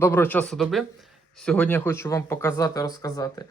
Доброго часу доби. Сьогодні я хочу вам показати, розказати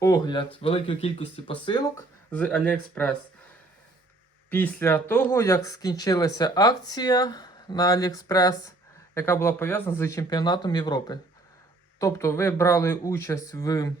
огляд великої кількості посилок з AliExpress. Після того, як скінчилася акція на AliExpress, яка була пов'язана з чемпіонатом Європи. Тобто ви брали участь в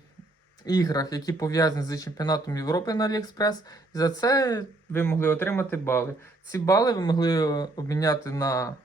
іграх, які пов'язані з чемпіонатом Європи на AliExpress. І за це ви могли отримати бали. Ці бали ви могли обміняти на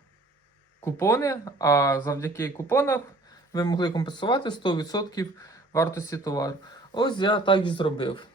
купони, а завдяки купонах ви могли компенсувати 100% вартості товару. Ось я так і зробив.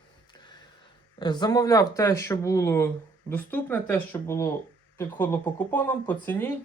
Замовляв те, що було доступне, те, що було підходило по купонам, по ціні.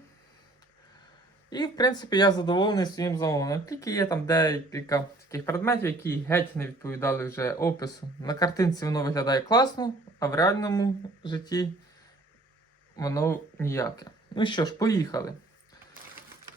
І, в принципі, я задоволений своїм замовленням. Тільки є там декілька таких предметів, які геть не відповідали вже опису. На картинці воно виглядає класно, а в реальному житті воно ніяке. Ну що ж, поїхали.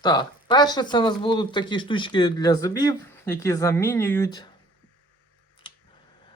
Так, перше це у нас будуть такі штучки для зубів, які замінюють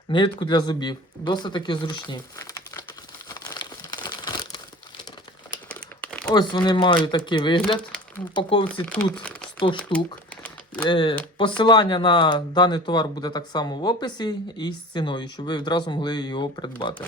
нитку для зубів. Досить таки зручні. Ось вони мають такий вигляд. В упаковці тут 100 штук. Е, Посилання на даний товар буде так само в описі і з ціною, щоб ви відразу могли його придбати.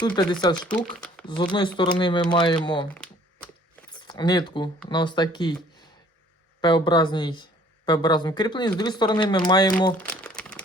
Тут 50 штук. З одної сторони ми маємо нитку на ось такій П-образній П-образному кріпленні. З другої сторони ми маємо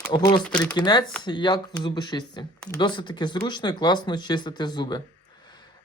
гострий кінець, як в зубочистці. Досить таки зручно і класно чистити зуби.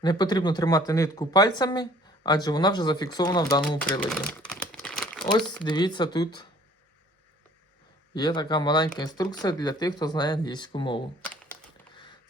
Не потрібно тримати нитку пальцями, адже вона вже зафіксована в даному приладі. Ось дивіться, тут є така маленька інструкція для тих, хто знає англійську мову.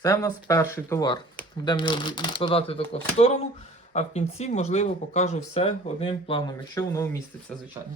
Це в нас перший товар. Будемо його відкладати таку в сторону, а в кінці, можливо, покажу все одним планом, якщо воно вміститься, звичайно.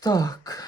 Так,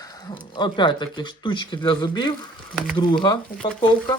опять таки штучки для зубів. Друга упаковка.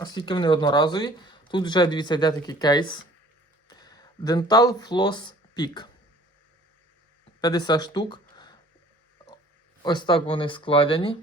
Оскільки вони одноразові. Тут вже, дивіться, йде такий кейс. Dental Floss Peak. 50 штук. Ось так вони складені.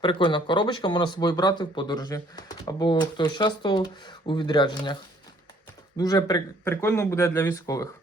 Прикольна коробочка, можна з собою брати в подорожі. Або хто часто у відрядженнях. Дуже при- прикольно буде для військових.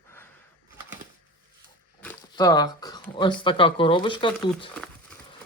Так, ось така коробочка. Тут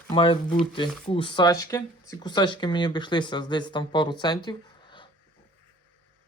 мають бути кусачки. Ці кусачки мені обійшлися десь там пару центів.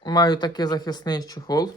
Маю такий захисний чехол.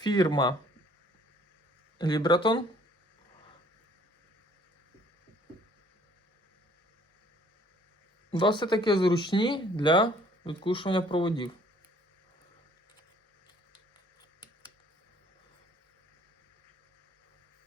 Фірма Libraton. Досить таки зручні для відкушування проводів.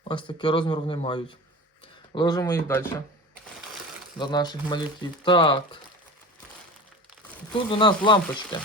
Ось такий розмір вони мають. Ложимо їх далі. До наших малюків. Так. Тут у нас лампочки.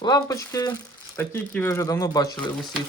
Лампочки, такі, які ви вже давно бачили усіх.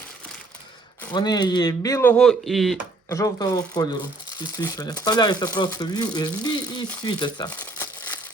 Вони є білого і жовтого кольору підсвічування. Вставляються просто в USB і світяться.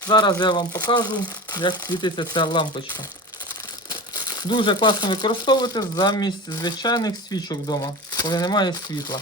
Зараз я вам покажу, як світиться ця лампочка. Дуже класно використовувати замість звичайних свічок вдома, коли немає світла.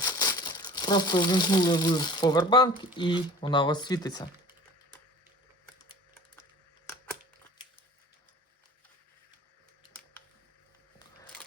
Просто вимкнули в повербанк і вона у вас світиться.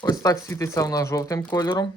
Ось так світиться вона жовтим кольором.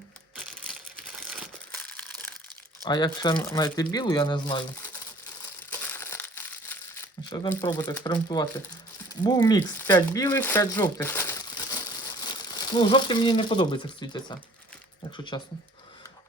А як ще знайти білу, я не знаю. Будемо пробувати експериментувати. Був мікс 5 білих, 5 жовтих. Ну, жовті мені не подобається, світяться, якщо чесно.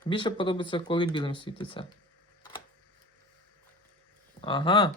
Більше подобається, коли білим світиться. Ага.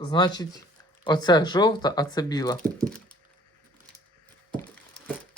Значить, оце жовта, а це біла.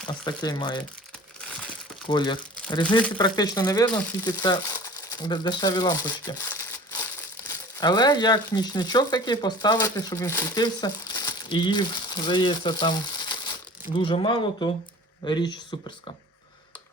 Ось такий має колір. Різниці практично не видно, де- дешеві лампочки. Але як нічничок такий поставити, щоб він світився, і їх, здається, там дуже мало, то річ суперська.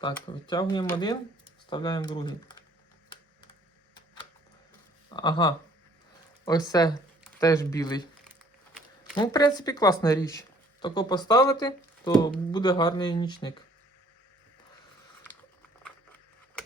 Так, витягуємо один, вставляємо другий. Ага. Ось це теж білий. Ну, в принципі, класна річ. Тако поставити, то буде гарний нічник.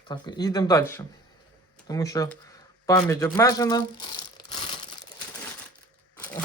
Так, їдемо далі. Тому що пам'ять обмежена.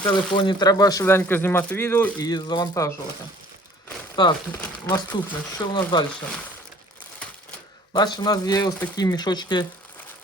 Телефоні треба швиденько знімати відео і завантажувати. Так, наступне, що у нас далі? Далі у нас є ось такі мішочки,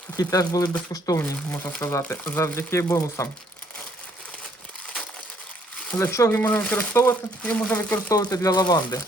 які теж були безкоштовні, можна сказати, завдяки бонусам. Для чого їх можна використовувати? Їх можна використовувати для лаванди.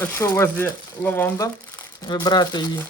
Якщо у вас є лаванда, ви берете її,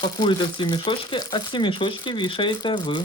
пакуєте в ці мішочки, а ці мішочки вішаєте в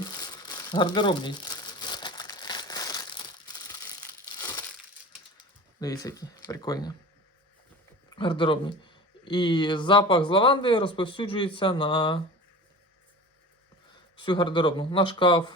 гардеробній. Дивіться, які прикольні. Гардеробні. І запах з лаванди розповсюджується на всю гардеробну, на шкаф,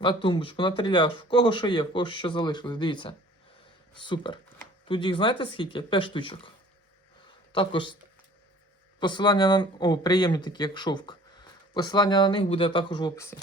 на тумбочку, на тріляж, в кого що є, в кого що залишилось. Дивіться. Супер. Тут їх знаєте скільки? 5 штучок. Також посилання на. О, приємні такі, як шовк. Посилання на них буде також в описі.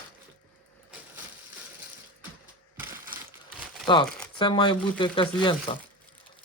Так, це має бути якась лента.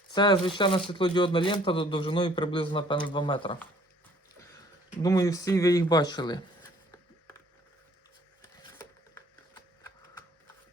Це звичайна світлодіодна лента до довжиною приблизно, напевно, 2 метра. Думаю, всі ви їх бачили.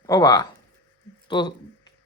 Ова!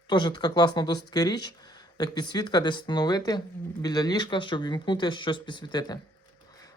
Теж така класна досить річ, як підсвітка десь встановити біля ліжка, щоб вімкнути щось підсвітити.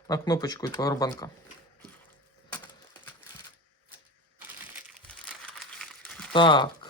На кнопочку від повербанка. Так.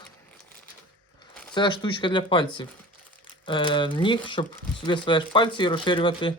Це штучка для пальців. Е, ніг, щоб сюди своєш пальці і розширювати,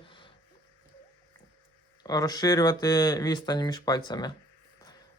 розширювати відстань між пальцями.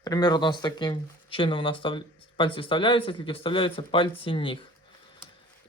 Примірно з таким чином вона встав... пальці вставляються, тільки вставляються пальці ніг.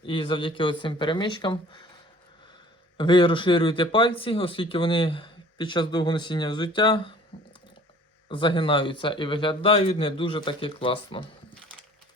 І завдяки цим перемичкам ви розширюєте пальці, оскільки вони під час довгого носіння взуття загинаються і виглядають не дуже таки класно.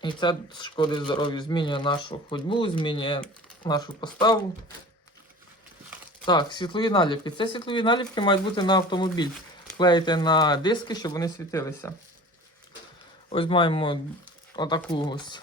І це шкодить здоров'ю, змінює нашу ходьбу, змінює нашу поставу. Так, світлові наліпки. Це світлові наліпки мають бути на автомобіль. Клеїте на диски, щоб вони світилися. Ось маємо отаку ось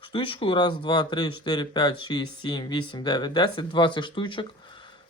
штучку. Раз, два, три, чотири, п'ять, шість, сім, вісім, дев'ять, десять, 20 штучок.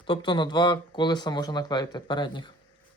Тобто на два колеса можна наклеїти передніх.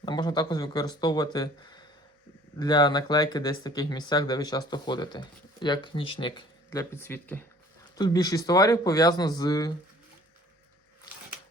Можна також використовувати для наклейки десь в таких місцях, де ви часто ходите, як нічник для підсвітки. Тут більшість товарів пов'язано з,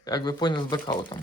як ви поняли, з блекаутом.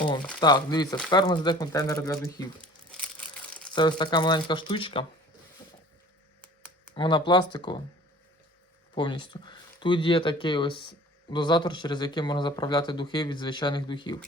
О, так, дивіться, тепер у нас йде контейнер для духів. Це ось така маленька штучка. Вона пластикова повністю. Тут є такий ось дозатор, через який можна заправляти духи від звичайних духів.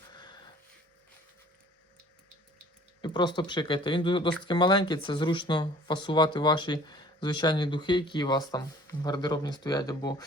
І просто пшикайте. Він досить таки маленький, це зручно фасувати ваші звичайні духи, які у вас там в гардеробні стоять або в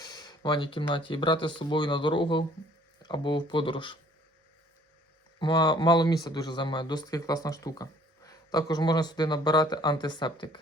ванній кімнаті, і брати з собою на дорогу або в подорож. Мало місця дуже займає, досить таки класна штука. Також можна сюди набирати антисептик.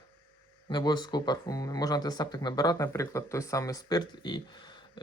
Не обов'язково парфумний. Можна антисептик набирати, наприклад, той самий спирт і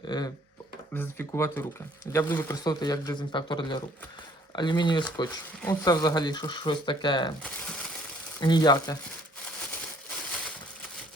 е, дезінфікувати руки. Я буду використовувати як дезінфектор для рук. Алюмінієвий скотч. Ну, це взагалі щось таке ніяке.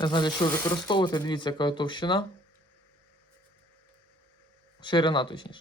Не знаю, для чого використовувати. Дивіться, яка товщина. Ширина, точніше.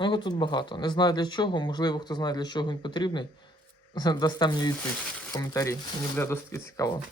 Ну, його тут багато. Не знаю для чого, можливо, хто знає для чого він потрібний. Дасте мені відповідь в коментарі. Мені буде досить цікаво.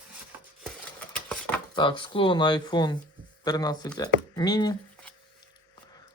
Так, скло на iPhone 13 mini.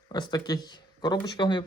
Ось таких коробочках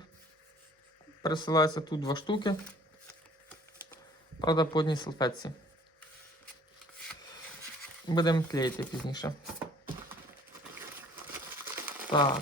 вони пересилаються тут два штуки. Правда, по одній салфетці. Будемо клеїти пізніше. Так.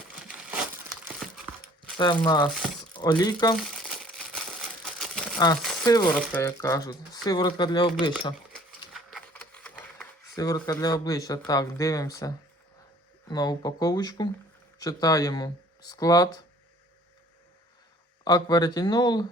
Це в нас олійка. А, сиворотка, як кажуть. Сиворотка для обличчя. Сиворотка для обличчя. Так, дивимося на упаковочку. Читаємо склад. Акваретинол,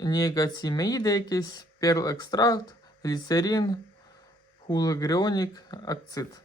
нігацімеїди якийсь, перл екстракт, гліцерин, хулегріонік, акцид.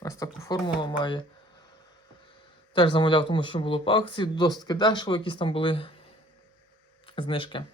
Ось таку формулу має. Теж замовляв, тому що було по акції, досить дешево, якісь там були знижки.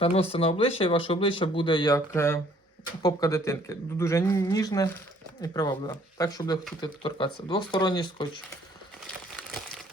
Наносите на обличчя і ваше обличчя буде як е, попка дитинки. Дуже ніжне і привабливе. Так, що буде хотіти торкатися. Двосторонній скотч.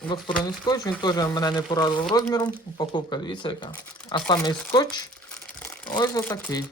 Двосторонній скотч, він теж мене не порадував розміром. Упаковка, дивіться яка. А саме скотч ось отакий.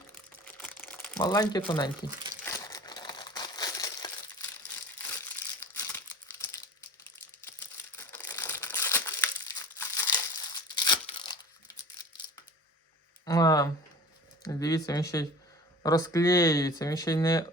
Маленький, тоненький. А, дивіться, він ще й розклеюється, він ще й не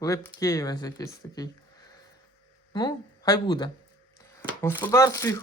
липкий весь якийсь такий. Ну, хай буде. Господарстві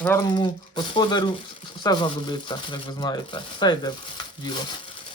гарному господарю все знадобиться, як ви знаєте. Все йде в діло.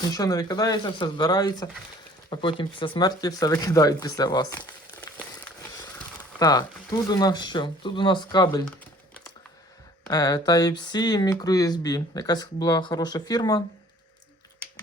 Нічого не викидається, все збирається, а потім після смерті все викидають після вас. Так, тут у нас що? Тут у нас кабель е, Type-C microUSB. Якась була хороша фірма.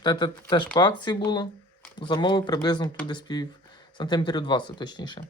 Те- те- Теж по акції було. Замовив приблизно тут десь пів сантиметрів 20 точніше.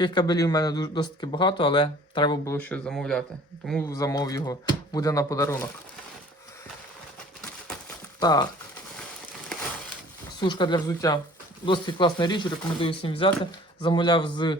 Таких кабелів в мене досить багато, але треба було щось замовляти. Тому замов його. Буде на подарунок. Так. Сушка для взуття. Досить класна річ, рекомендую всім взяти. Замовляв з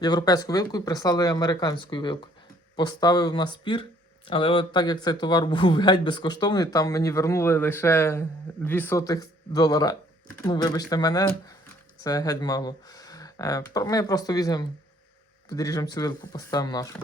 європейською вилкою, прислали американською вилкою. Поставив на спір, але от так як цей товар був геть безкоштовний, там мені вернули лише 2 сотих долара. Ну, вибачте мене, це геть мало. Е, Ми просто візьмемо, підріжемо цю вилку, поставимо нашу.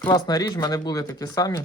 Класна річ, в мене були такі самі.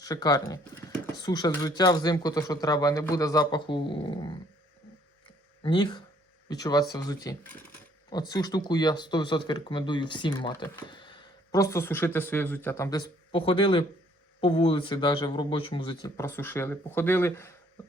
Шикарні. Сушать взуття взимку, то що треба, не буде запаху ніг відчуватися в взутті. Оцю штуку я 100% рекомендую всім мати. Просто сушити своє взуття. Там десь походили по вулиці, навіть в робочому взутті, просушили. Походили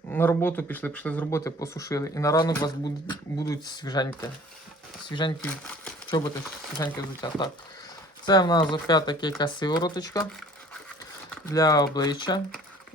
на роботу, пішли, пішли з роботи, посушили. І на ранок у вас будуть, будуть свіженькі. Чоботи, свіженьке взуття. Так. Це в нас опять якась сивороточка для обличчя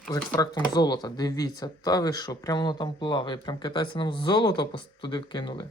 з екстрактом золота. Дивіться, та ви що, прямо воно там плаває. Прям китайці нам золото туди вкинули.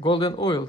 Golden Oil.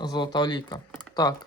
Золота олійка. Так.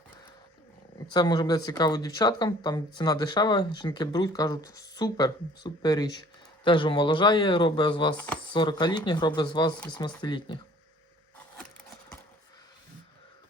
Це може бути цікаво дівчаткам. Там ціна дешева, жінки беруть, кажуть, супер, супер річ. Теж омоложає, робить з вас 40-літніх, робить з вас 18-літніх.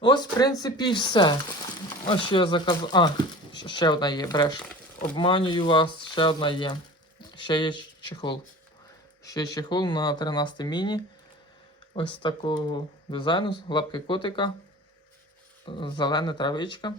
Ось, в принципі, і все. Ось що я заказав. А, ще- ще одна є, бреш. Обманюю вас, ще одна є. Ще є чехол. Ще є чехол на 13 міні. Ось такого дизайну, лапки котика, зелена травичка.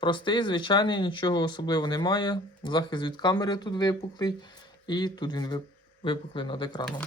Простий, звичайний, нічого особливого немає. Захист від камери тут випуклий. І тут він вип- випуклий над екраном.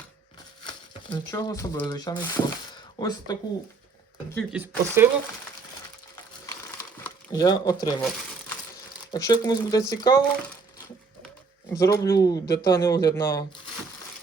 Нічого особливого, звичайний чехол. Ось таку кількість посилок я отримав. Якщо комусь буде цікаво, зроблю детальний огляд на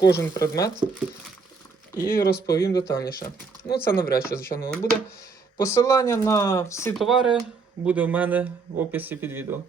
кожен предмет і розповім детальніше. Ну, це навряд чи, звичайно, буде. Посилання на всі товари буде в мене в описі під відео.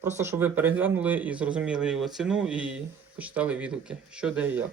Просто щоб ви переглянули і зрозуміли його ціну і почитали відгуки, що де і як.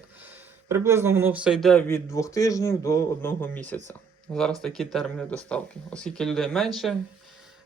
Приблизно воно все йде від двох тижнів до одного місяця. Зараз такі терміни доставки. Оскільки людей менше,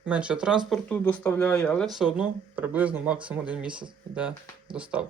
менше транспорту доставляє, але все одно приблизно максимум один місяць йде доставка.